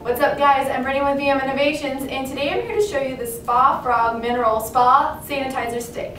What's up guys, I'm Brittany with VM Innovations and today I'm here to show you the Spa Frog Mineral Spa Sanitizer Stick.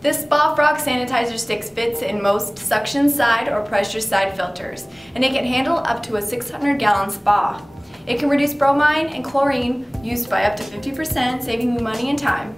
This Spa Frog sanitizer stick fits in most suction side or pressure side filters and it can handle up to a 600 gallon spa. It can reduce bromine and chlorine used by up to 50% saving you money and time.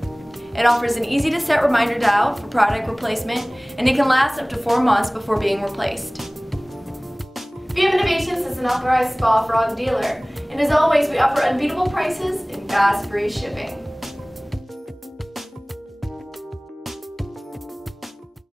It offers an easy to set reminder dial for product replacement and it can last up to 4 months before being replaced. Is an authorized Spa Frog dealer. And as always, we offer unbeatable prices and fast free shipping.